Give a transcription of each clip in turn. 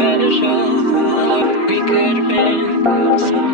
better show we could have been.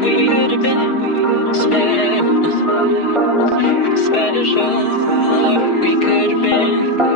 We could have been special. Special. We could have been.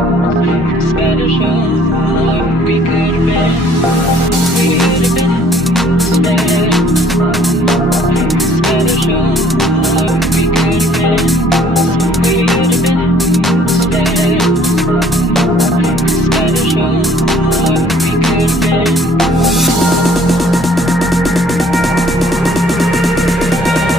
Special, we could have been.